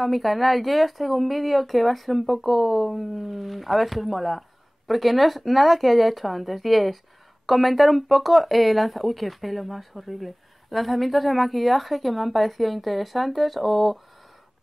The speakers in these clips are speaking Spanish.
a mi canal. Yo os traigo un vídeo que va a ser un poco... mm, a ver si os mola. Porque no es nada que haya hecho antes. Y es comentar un poco... Eh. Uy, qué pelo más horrible. Lanzamientos de maquillaje que me han parecido interesantes o...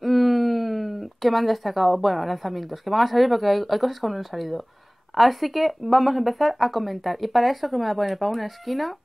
mm, que me han destacado. Bueno, lanzamientos que van a salir porque hay, hay cosas que aún no han salido. Así que vamos a empezar a comentar. Y para eso que me voy a poner para una esquina.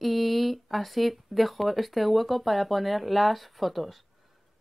Y así dejo este hueco para poner las fotos.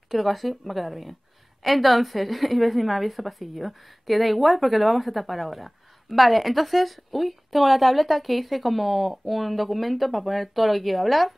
Creo que así va a quedar bien. Entonces, y ves si me ha visto pasillo. Que da igual porque lo vamos a tapar ahora. Vale, entonces, uy, tengo la tableta que hice como un documento para poner todo lo que quiero hablar.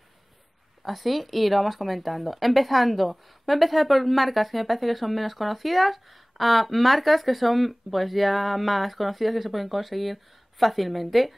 Así, y lo vamos comentando. Empezando, voy a empezar por marcas que me parece que son menos conocidas, a marcas que son pues ya más conocidas que se pueden conseguir fácilmente.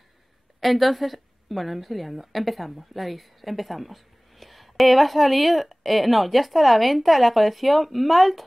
Entonces, bueno, me. Empezamos, narices, empezamos. Eh, va a salir, eh, no, ya está a la venta la colección Malt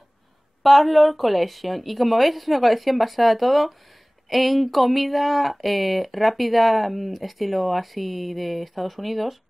Parlor Collection. Y como veis es una colección basada todo en comida eh, rápida, mm, estilo así de Estados Unidos.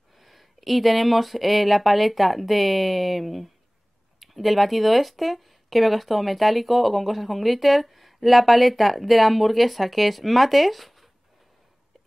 Y tenemos eh, la paleta de, del batido este, que veo que es todo metálico o con cosas con glitter. La paleta de la hamburguesa, que es mates.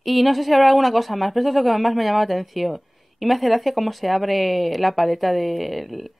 Y no sé si habrá alguna cosa más, pero esto es lo que más me ha llamado la atención. Y me hace gracia cómo se abre la paleta del,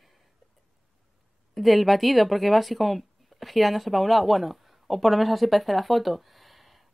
del batido, porque va así como girándose para un lado. Bueno, o por lo menos así parece la foto.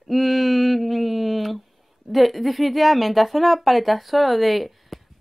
Mm, de- definitivamente, hacer una paleta solo de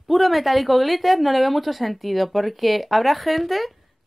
puro metálico glitter no le veo mucho sentido, porque habrá gente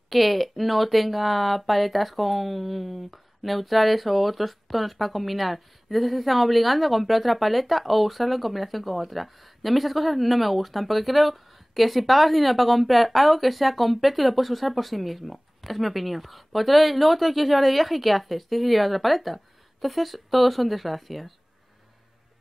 que no tenga paletas con neutrales o otros tonos para combinar. Entonces se están obligando a comprar otra paleta o usarlo en combinación con otra. Y a mí esas cosas no me gustan, porque creo que si pagas dinero para comprar algo que sea completo y lo puedes usar por sí mismo. Es mi opinión. Luego te lo quieres llevar de viaje y ¿qué haces? Tienes que llevar otra paleta. Entonces, todos son desgracias.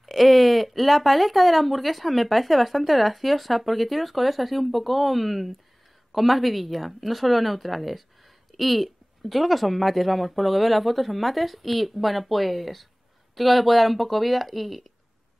Eh, la paleta de la hamburguesa me parece bastante graciosa porque tiene unos colores así un poco mm, con más vidilla, no solo neutrales. Y yo creo que son mates, vamos, por lo que veo en la foto son mates y bueno, pues yo creo que puede dar un poco vida y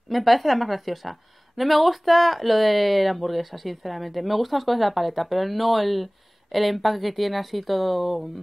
me parece la más graciosa. No me gusta lo de la hamburguesa, sinceramente. Me gustan las cosas de la paleta, pero no el, el empaque que tiene así todo mm,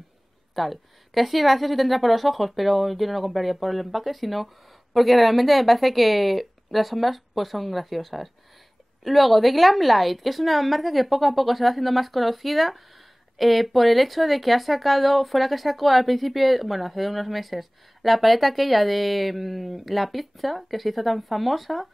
tal. Que sí, gracioso y te entra por los ojos, pero yo no lo compraría por el empaque, sino porque realmente me parece que las sombras pues son graciosas. Luego, The Glam Light, que es una marca que poco a poco se va haciendo más conocida eh, por el hecho de que ha sacado, fue la que sacó al principio, bueno, hace unos meses, la paleta aquella de mm, la pizza, que se hizo tan famosa,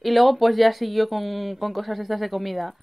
y luego pues ya siguió con, con cosas estas de comida.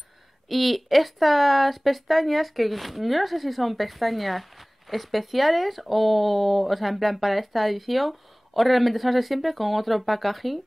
Y estas pestañas, que yo no sé si son pestañas especiales o, o sea, en plan para esta edición, o realmente son de siempre con otro packaging,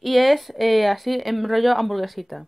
y es eh, así en rollo hamburguesita.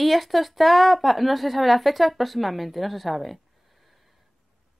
Y esto está, no se sabe la fecha próximamente, no se sabe.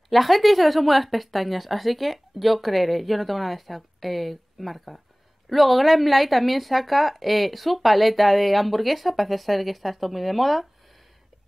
La gente dice que son buenas pestañas, así que yo creeré, yo no tengo nada de esta eh, marca. Luego Glamlight también saca eh, su paleta de hamburguesa, parece ser que está esto muy de moda.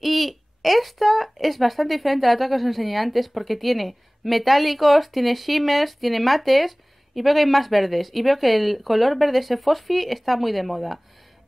Y esta es bastante diferente a la otra que os enseñé antes porque tiene metálicos, tiene shimmers, tiene mates y veo que hay más verdes. Y veo que el color verde ese fosfi está muy de moda.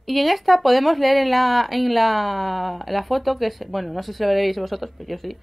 Y en esta podemos leer en la, en la, la foto, que es, bueno, no sé si lo veréis vosotros, pero yo sí.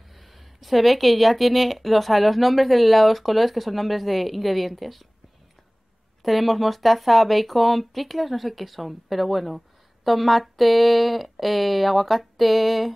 Se ve que ya tiene los, los nombres de los colores que son nombres de ingredientes. Tenemos mostaza, bacon, prickles, no sé qué son, pero bueno. Tomate, eh, aguacate,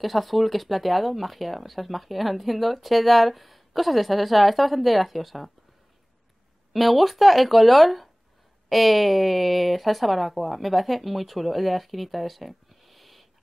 que es azul, que es plateado, magia, esa es magia, no entiendo. Cheddar, cosas de esas, o sea, está bastante graciosa. Me gusta el color eh, salsa barbacoa, me parece muy chulo, el de la esquinita ese.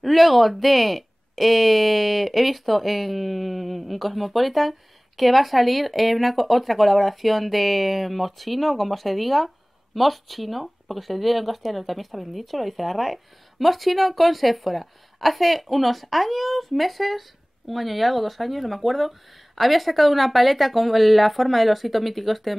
Luego de, eh, he visto en, Cosmopolitan que va a salir eh, una, otra colaboración de Moschino, como se diga, Moschino, porque se dice en castellano también está bien dicho, lo dice la RAE, Moschino con Sephora. Hace unos años, meses, un año y algo, dos años, no me acuerdo, había sacado una paleta con la forma del osito mítico este de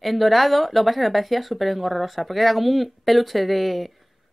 en dorado, lo que pasa es que me parecía súper engorrosa, porque era como un peluche de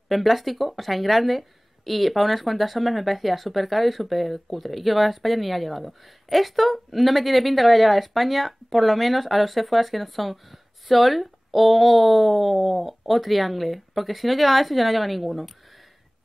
en plástico, o sea, en grande, y para unas cuantas sombras me parecía súper caro y súper cutre. Y que a España ni ha llegado. Esto no me tiene pinta que vaya a llegar a España, por lo menos a los Sephoras que no son Sol o, o Triangle. Porque si no llega a eso ya no llega ninguno.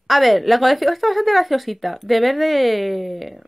A ver, la colección está bastante graciosita. De ver de.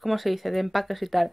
¿Cómo se dice? De empaques y tal.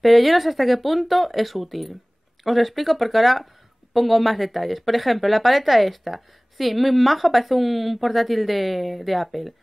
Pero yo no sé hasta qué punto es útil. Os lo explico porque ahora pongo más detalles. Por ejemplo, la paleta esta. Sí, muy maja, parece un portátil de, de Apple.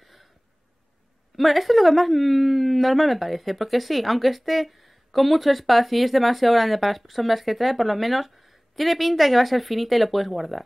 Bueno, esto es lo que más mm, normal me parece. Porque sí, aunque esté con mucho espacio y es demasiado grande para las sombras que trae, por lo menos tiene pinta de que va a ser finita y lo puedes guardar.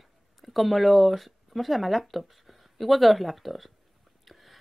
Como los... ¿Cómo se llama? Laptops. Igual que los laptops.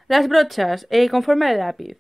Las brochas, eh, con forma de lápiz.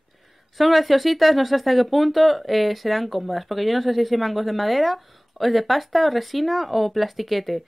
Son graciositas, no sé hasta qué punto eh, serán cómodas. Porque yo no sé si son mangos de madera, o es de pasta, o resina, o plastiquete.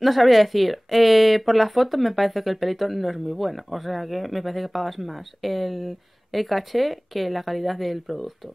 No sabría decir. Eh, por la foto me parece que el pelito no es muy bueno. O sea que me parece que pagas más el, el caché que la calidad del producto.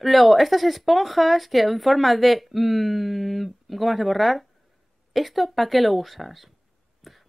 Luego, estas esponjas que en forma de... Mmm, ¿Cómo has de borrar? ¿Esto para qué lo usas?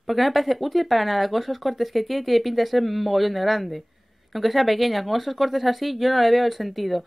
Porque no me parece útil para nada. Con esos cortes que tiene, tiene pinta de ser mogollón de grande. Aunque sea pequeña, con esos cortes así, yo no le veo el sentido.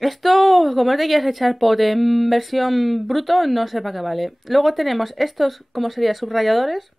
Esto, como te quieres echar pote en versión bruto, no sé para qué vale. Luego tenemos estos, como sería, subrayadores.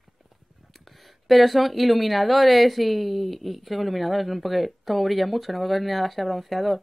Pero son iluminadores y... y ¿Qué iluminadores? Porque todo brilla mucho, no creo que nada sea bronceador.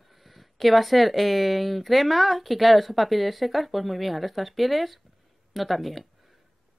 Que va a ser en crema, que claro, eso para pieles secas, pues muy bien. Al resto de las pieles, no tan bien.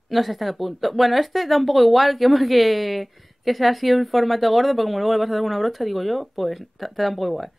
No sé hasta qué punto. Bueno, este da un poco igual que, que, que sea así en formato gordo, porque como luego le vas a dar una brocha, digo yo, pues te, da un poco igual.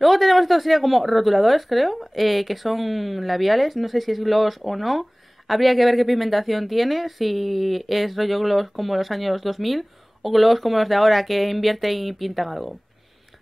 Luego tenemos esto que como rotuladores, creo, eh, que son labiales. No sé si es gloss o no. Habría que ver qué pigmentación tiene, si es rollo gloss como los años 2000 o gloss como los de ahora que invierten y pintan algo.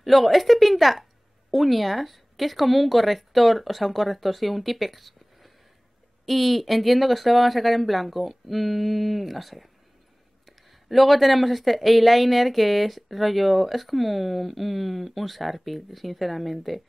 Luego, este pinta uñas, que es como un corrector, o sea, un corrector, sí, un Tipex. Y entiendo que se lo van a sacar en blanco. Mm, no sé. Luego tenemos este eyeliner que es rollo, es como un, un, Sharpie, sinceramente.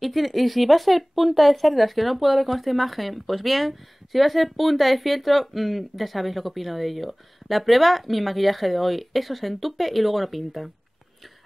Y, si va a ser punta de cerdas, que no puedo ver con esta imagen, pues bien. Si va a ser punta de fieltro, mmm, ya sabéis lo que opino de ello. La prueba, mi maquillaje de hoy. Eso se entupe y luego no pinta.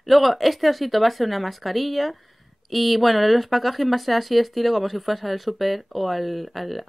Luego, este osito va a ser una mascarilla. Y bueno, los packaging va a ser así estilo como si fueras al super o al, al,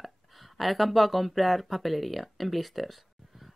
al campo a comprar papelería en blisters.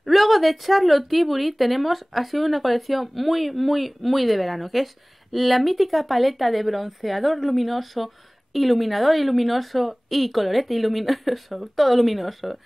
Luego de Charlotte Tilbury tenemos así una colección muy, muy, muy de verano, que es la mítica paleta de bronceador luminoso, iluminador luminoso y colorete luminoso, todo luminoso.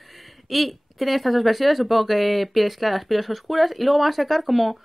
Y tienen estas dos versiones, supongo que pieles claras, pieles oscuras, y luego van a sacar como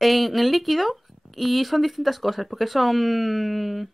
en, en líquido, y son distintas cosas, porque son...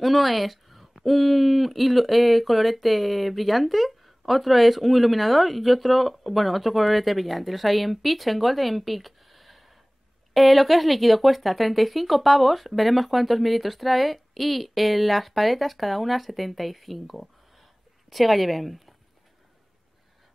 Uno es un eh, colorete brillante, otro es un iluminador y otro, bueno, otro colorete brillante. Los hay en peach, en gold y en pink. Eh, lo que es líquido cuesta 35 pavos, veremos cuántos mililitros trae. Y eh, las paletas cada una 75. Chega lleven.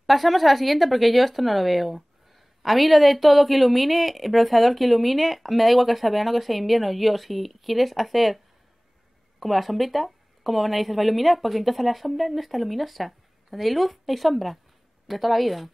Pasamos a la siguiente porque yo esto no lo veo. A mí lo de todo que ilumine, bronceador que ilumine, me da igual que sea verano que sea invierno. Yo, si quieres hacer como la sombrita, como narices va a iluminar, porque entonces la sombra no está luminosa. Donde hay luz, hay sombra. De toda la vida.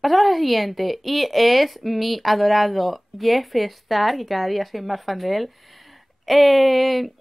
Pasamos al siguiente. Y es mi adorado Jeffree Star, que cada día soy más fan de él. Eh,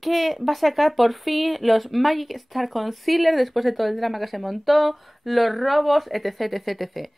que va a sacar por fin los Magic Star Concealer después de todo el drama que se montó, los robos, etc, etc, etc.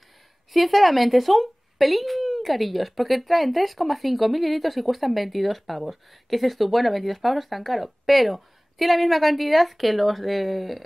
Sinceramente, son pelín carillos, porque traen 3,5 mililitros y cuestan 22 pavos. ¿Qué dices tú? Bueno, 22 pavos no es tan caro, pero tiene la misma cantidad que los de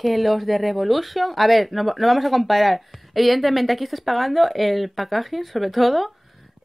que los de Revolution. A ver, no, vamos a comparar. Evidentemente aquí estás pagando el packaging sobre todo.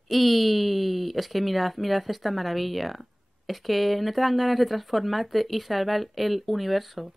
Y es que mirad, mirad esta maravilla. Es que no te dan ganas de transformarte y salvar el universo.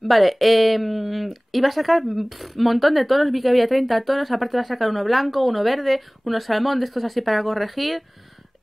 Vale, eh, iba a sacar un montón de tonos, vi que había 30 tonos, aparte va a sacar uno blanco, uno verde, uno salmón, de estos así para corregir.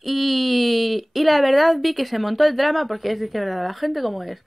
Y, y la verdad vi que se montó el drama porque es de que verdad la gente como es.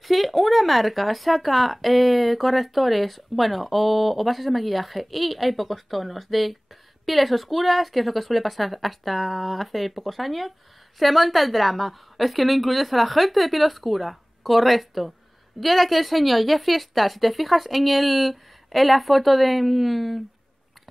Si una marca saca eh, correctores, bueno, o, bases de maquillaje y hay pocos tonos de pieles oscuras, que es lo que suele pasar hasta hace pocos años, se monta el drama. Es que no incluyes a la gente de piel oscura. Correcto. Y era que el señor Jeffrey Star, si te fijas en, el, en la foto de mm,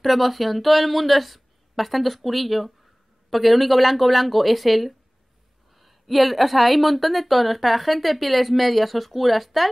promoción, todo el mundo es bastante oscurillo. Porque el único blanco blanco es él. Y el, o sea, hay un montón de tonos para gente de pieles medias, oscuras, tal.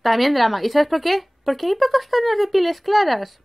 También drama. ¿Y sabes por qué? Porque hay pocos tonos de pieles claras.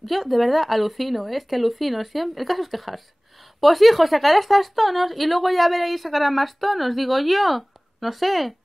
Yo de verdad alucino, ¿eh? es que alucino. Siempre... El caso es quejarse. Pues hijo, sacará estos tonos y luego ya veréis sacará más tonos, digo yo. No sé.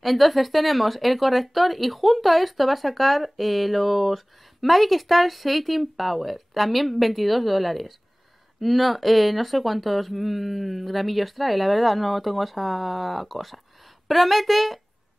Entonces tenemos el corrector y junto a esto va a sacar eh, los Magic Star Shading Power. También 22 dólares. No, eh, no sé cuántos mm, gramillos trae, la verdad, no tengo esa cosa. Promete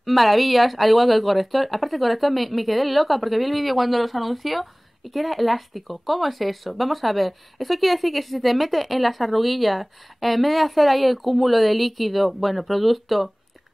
maravillas, al igual que el corrector. Aparte, el corrector me, me quedé loca porque vi el vídeo cuando los anunció y que era elástico. ¿Cómo es eso? Vamos a ver. Eso quiere decir que si se te mete en las arruguillas, en vez de hacer ahí el cúmulo de líquido, bueno, producto,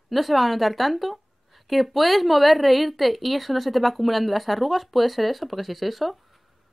no se va a notar tanto. Que puedes mover, reírte y eso no se te va acumulando las arrugas. Puede ser eso, porque si es eso,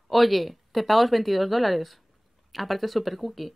oye, te pago 22 dólares. Aparte, super cookie.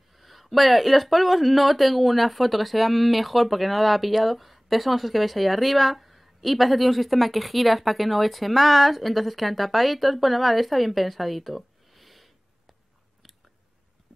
Bueno, y los polvos no tengo una foto que se vea mejor porque no la ha pillado, pero son esos que veis ahí arriba. Y parece que tiene un sistema que giras para que no eche más, entonces quedan tapaditos. Bueno, vale, está bien pensadito.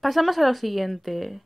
Pasamos a lo siguiente.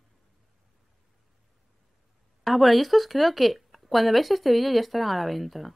Ah, bueno, y estos creo que cuando veis este vídeo ya estarán a la venta.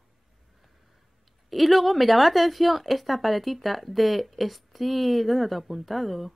Y luego me llama la atención esta paletita de Steel... ¿Dónde lo tengo apuntado?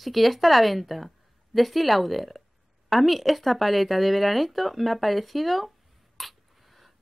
Sí, que ya está a la venta. De Steel Lauder. A mí esta paleta de veranito me ha parecido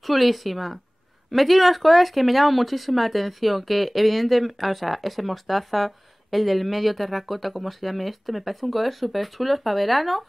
chulísima. Me tiene unas cosas que me llaman muchísima atención. Que evidentemente, o sea, ese mostaza, el del medio terracota, como se llame este, me parece un color súper chulo para verano.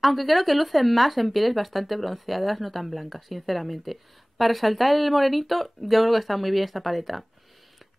Aunque creo que lucen más en pieles bastante bronceadas, no tan blancas, sinceramente. Para saltar el morenito, yo creo que está muy bien esta paleta.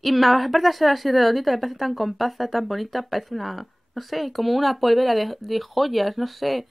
Y aparte de ser así redondita, me parece tan compacta, tan bonita, parece una, no sé, como una polvera de, joyas, no sé.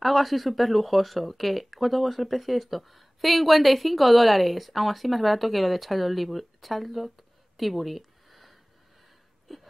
Algo así súper lujoso. Que, ¿Cuánto es el precio de esto? 55 dólares. Aún así más barato que lo de Charlotte, Charlotte Tilbury.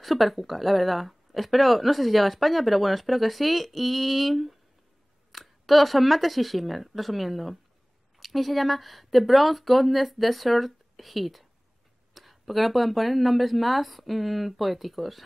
Super cuca, la verdad. Espero, no sé si llega a España, pero bueno, espero que sí. Y todos son mates y shimmer, resumiendo. Y se llama The Bronze Goddess Desert Heat. Porque no pueden poner nombres más mm, poéticos.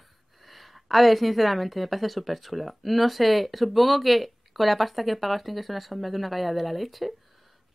A ver, sinceramente, me parece súper chulo. No sé, supongo que con la pasta que pagas tiene que ser una sombra de una calidad de la leche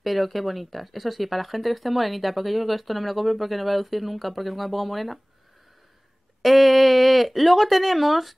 pero qué bonitas. Eso sí, para la gente que esté morenita, porque yo creo que esto no me lo compro porque no voy a lucir nunca, porque nunca me pongo morena. Eh, luego tenemos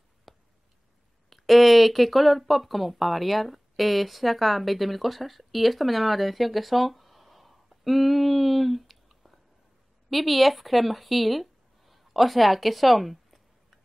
eh, que Color Pop, como para variar, eh, saca 20.000 cosas. Y esto me llama la atención, que son mmm, BBF Creme Hill. O sea, que son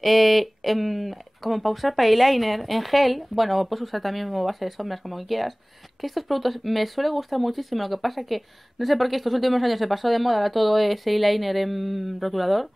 eh, em, como para usar para eyeliner en gel, bueno, puedes usar también como base de sombras, como quieras. Que estos productos me suele gustar muchísimo. Lo que pasa que no sé por qué estos últimos años se pasó de moda todo ese eyeliner en rotulador.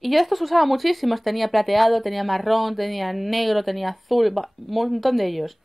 Y yo estos usaba muchísimos. Tenía plateado, tenía marrón, tenía negro, tenía azul, un montón de ellos.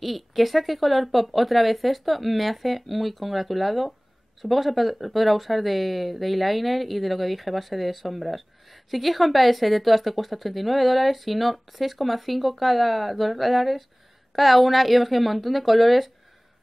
Y que saque Color Pop otra vez esto me hace muy congratulado. Supongo que se podrá usar de, de eyeliner y de lo que dije, base de sombras. Si quieres comprar ese de todas te cuesta 89 dólares, si no 6,5 cada dólares cada una y vemos que hay un montón de colores.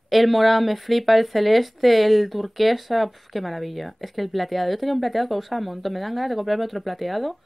El morado me flipa, el celeste, el turquesa, qué maravilla. Es que el plateado, yo tenía un plateado que usaba un montón, me dan ganas de comprarme otro plateado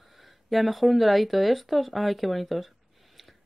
y a lo mejor un doradito de estos. Ay, qué bonitos.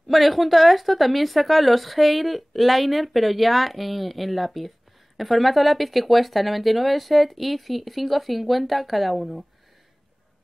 Bueno, y junto a esto también saca los Hail Liner, pero ya en lápiz. En formato lápiz que cuesta 99 el set y 5,50 cada uno.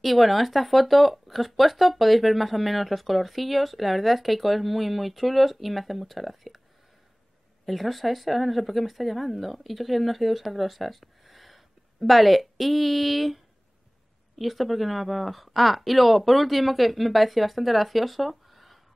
Y bueno, esta foto que os he puesto podéis ver más o menos los colorcillos. La verdad es que hay colores muy muy chulos y me hace mucha gracia. El rosa ese, ahora no sé por qué me está llamando. Y yo que no sé de usar rosas. Vale, y... ¿Y esto por qué no va para abajo? Ah, y luego, por último, que me pareció bastante gracioso,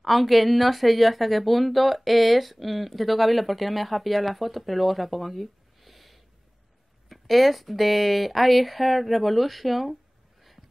aunque no sé yo hasta qué punto, es... Mmm, te que abrirlo porque no me deja pillar la foto, pero luego os la pongo aquí. Es de I Heart Revolution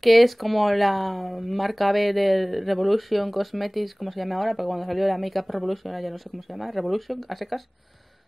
que es como la marca B de Revolution Cosmetics, como se llama ahora, porque cuando salió la Makeup Revolution, ya no sé cómo se llama, Revolution, a secas.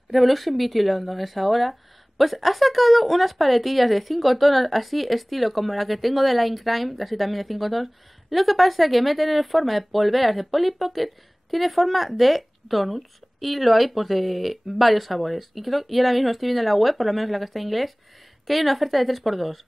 Revolution Beauty London es ahora. Pues ha sacado unas paletillas de 5 tonos, así estilo como la que tengo de Line Crime, así también de 5 tonos. Lo que pasa es que meten en forma de polveras de Polly Pocket, tiene forma de donuts. Y lo hay pues de varios sabores. Y creo y ahora mismo estoy viendo en la web, por lo menos la que está en inglés, que hay una oferta de 3x2.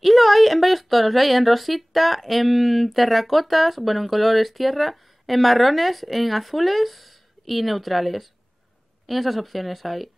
Y lo hay en varios tonos, lo hay en rosita, en terracotas, bueno, en colores tierra, en marrones, en azules y neutrales. En esas opciones hay.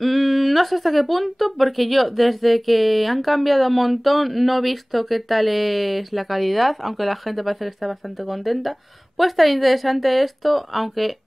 Mm, no sé hasta qué punto, porque yo desde que han cambiado un montón no he visto qué tal es la calidad, aunque la gente parece que está bastante contenta. Puede estar interesante esto, aunque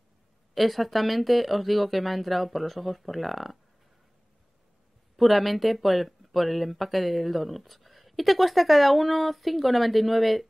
exactamente os digo que me ha entrado por los ojos por la... puramente por el, por el empaque del donuts. Y te cuesta cada uno 5,99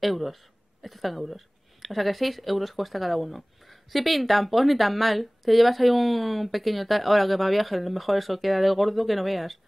euros. Estos están euros. O sea que 6 euros cuesta cada uno. Si pintan, pues ni tan mal. Te llevas ahí un pequeño tal. Ahora que para viaje, lo mejor eso queda de gordo que no veas.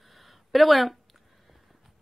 Pero bueno,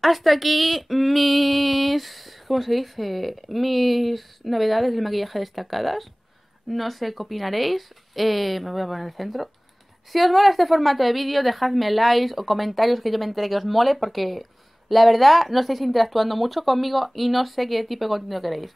hasta aquí mis. ¿Cómo se dice? Mis novedades del maquillaje destacadas. No sé qué opinaréis. Eh, me voy a poner en el centro. Si os mola este formato de vídeo, dejadme likes o comentarios que yo me entere que os mole, porque la verdad no estáis interactuando mucho conmigo y no sé qué tipo de contenido queréis.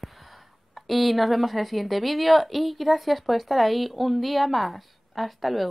Y nos vemos en el siguiente vídeo y gracias por estar ahí un día más. Hasta luego.